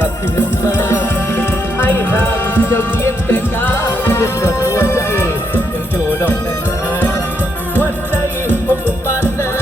ลับคืนมาให้ทางเจ้าเพียงแต่กาเดือดร้อนหัวใจยังอยู่ดอกนาหัวใจผมถูกปานนา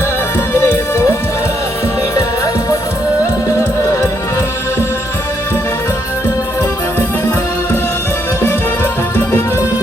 ไม่ได้สงสารไม่นานคนอื่น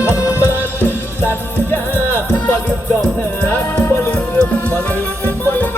คำเปิดสัญญาบ่ลืมดอกหาบ่ลืมบ่ลืมบ่ลืม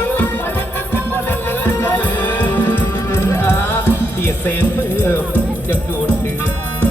ดูดดื่ม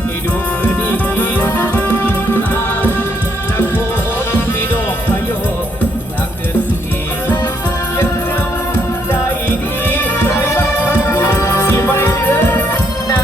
ให้ดูดียิ่งลานักโมมีดอกพะโยกกลางเดือนสี่ยังรำใจดีใจบ้างสิไม่เดือนหน้า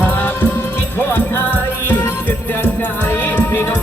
หากคิดทอดอายขึ้นเดินไกลพี่น้อง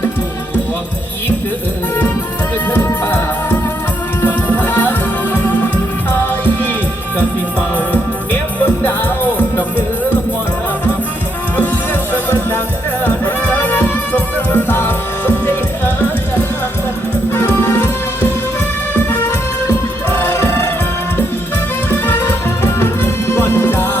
down.